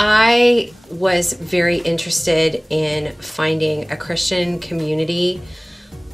I was very interested in finding a Christian community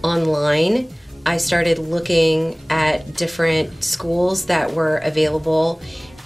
online. I started looking at different schools that were available.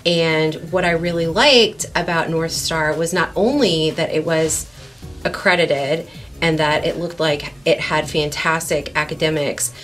And what I really liked about North Star was not only that it was accredited and that it looked like it had fantastic academics,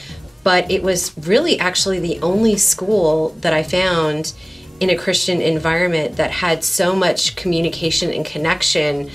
but it was really actually the only school that I found in a Christian environment that had so much communication and connection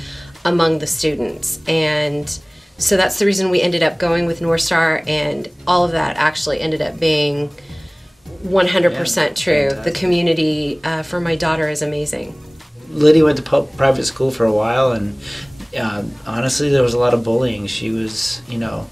among the students. And so that's the reason we ended up going with North Star, and all of that actually ended up being 100% Yeah, true. The community uh, for my daughter is amazing. Liddy went to pu- private school for a while, and um, honestly, there was a lot of bullying. She was, you know,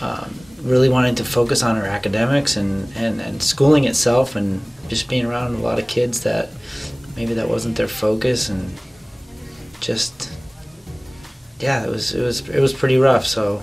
um, really wanting to focus on her academics and, and, and schooling itself, and just being around a lot of kids that maybe that wasn't their focus, and just yeah, it was it was it was pretty rough. So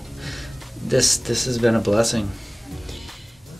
this this has been a blessing.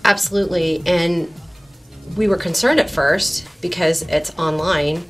Absolutely. And we were concerned at first because it's online.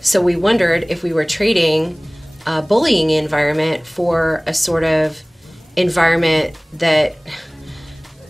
So we wondered if we were trading a bullying environment for a sort of environment that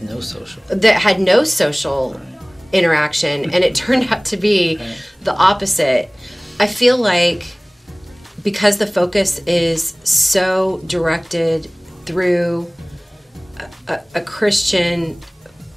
No social. that had no social interaction and it turned out to be the opposite. I feel like because the focus is so directed through a, a, a christian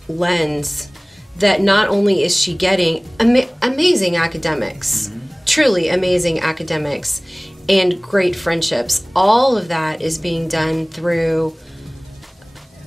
lens that not only is she getting ama- amazing academics mm-hmm. truly amazing academics and great friendships all of that is being done through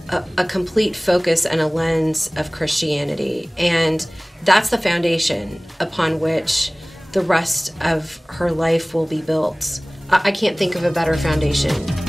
a, a complete focus and a lens of Christianity. And that's the foundation upon which the rest of her life will be built. I, I can't think of a better foundation.